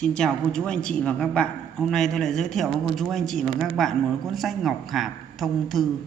Xin chào cô chú anh chị và các bạn. Hôm nay tôi lại giới thiệu với cô chú anh chị và các bạn một cuốn sách Ngọc Hạp Thông Thư.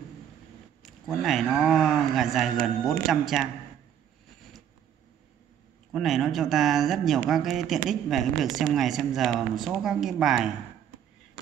Cuốn này nó dài gần 400 trang. Cuốn này nó cho ta rất nhiều các cái tiện ích về cái việc xem ngày, xem giờ và một số các cái bài,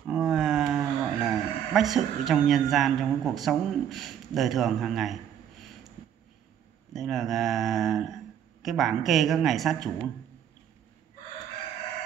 nó ờ, gọi là bách sự trong nhân gian, trong cái cuộc sống đời thường hàng ngày. Đây là ờ, cái bảng kê các ngày sát chủ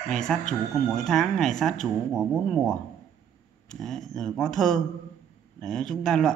ngày sát chủ của mỗi tháng ngày sát chủ của bốn mùa. Đấy, rồi có thơ để chúng ta luận.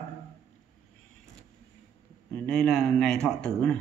Đây là ngày thọ tử này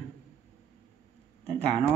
tất cả nó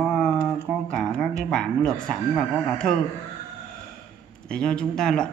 có cả các cái bảng lược sẵn và có cả thơ để cho chúng ta luận.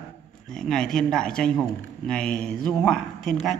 Đấy, ngày thiên đại tranh hùng ngày du họa thiên cách.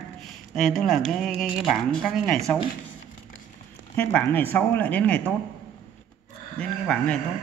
Đây tức là cái, cái, cái bảng các cái ngày xấu. Hết bảng ngày xấu lại đến ngày tốt. Đến cái bảng ngày tốt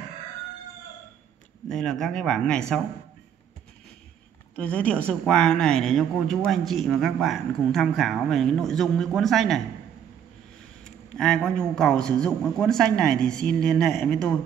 đây là các cái bảng ngày xấu tôi giới thiệu sơ qua này để cho cô chú anh chị và các bạn cùng tham khảo về cái nội dung cái cuốn sách này. Ai có nhu cầu sử dụng cái cuốn sách này thì xin liên hệ với tôi.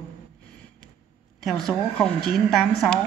Theo số 0986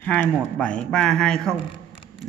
217320.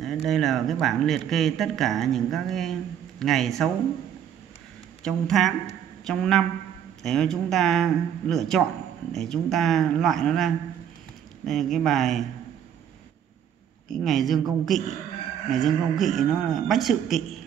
Đấy, đây là cái bảng liệt kê tất cả những các cái ngày xấu trong tháng trong năm để cho chúng ta lựa chọn để chúng ta loại nó ra đây là cái bài cái ngày dương công kỵ. Ngày dương công kỵ nó là bách sự kỵ.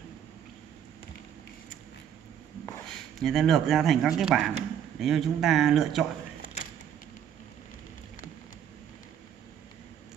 Người ta lược ra thành các cái bảng để cho chúng ta lựa chọn.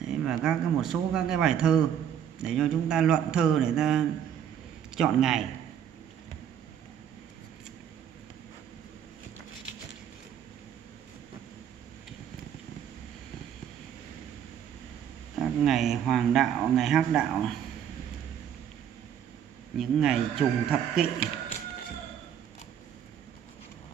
Đấy, và các cái một số các cái bài thơ để cho chúng ta luận thơ để ta chọn ngày các ngày hoàng đạo, ngày hắc đạo, những ngày trùng thập kỵ.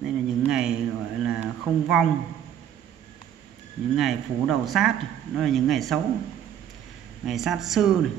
Đây là những ngày gọi là không vong, những ngày phú đầu sát, nó là những ngày xấu, ngày sát sư này,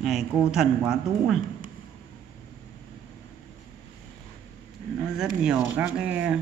ngày cô thần quá tú này. Nó rất nhiều các cái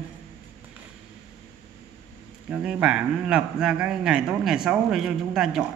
các cái bảng lập ra các cái ngày tốt, ngày xấu để cho chúng ta chọn.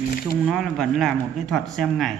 Nhìn chung nó vẫn là một cái thuật xem ngày.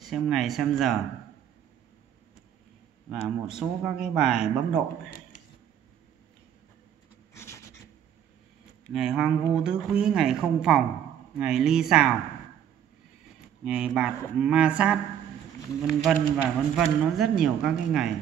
Xem ngày, xem giờ. Và một số các cái bài bấm độ. Ngày hoang vu tứ quý, ngày không phòng, ngày ly xào, ngày bạt ma sát vân vân và vân vân, nó rất nhiều các cái ngày.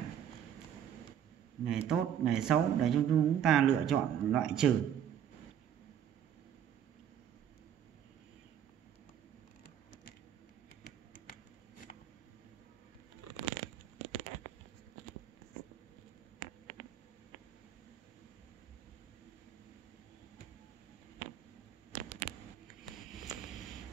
Ngày tốt, ngày xấu, để cho chúng ta lựa chọn loại trừ.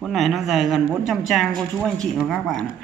Cuốn này nó dài gần 400 trang, cô chú, anh chị và các bạn ạ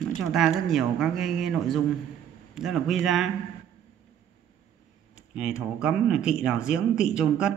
nó cho ta rất nhiều các cái, cái nội dung rất là quy ra ngày thổ cấm là kỵ đào giếng kỵ chôn cất.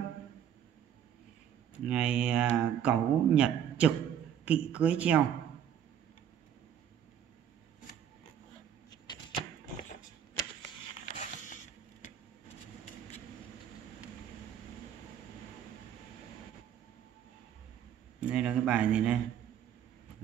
Ngày à, cẩu nhật trực kỵ cưới treo. Đây là cái bài gì đây?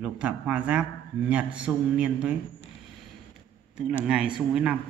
Lục thập hoa giáp, nhật xung niên tuế. Tức là ngày xung với năm.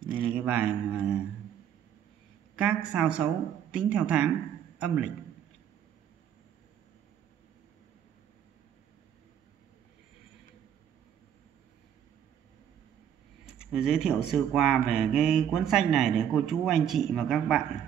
Đây là cái bài mà các sao xấu tính theo tháng, âm lịch. Tôi giới thiệu sơ qua về cái cuốn sách này để cô chú anh chị và các bạn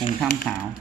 cùng tham khảo.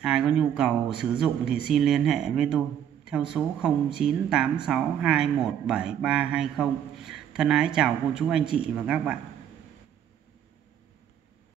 Ai có nhu cầu sử dụng thì xin liên hệ với tôi theo số 0986217320 thân ái chào cô chú anh chị và các bạn.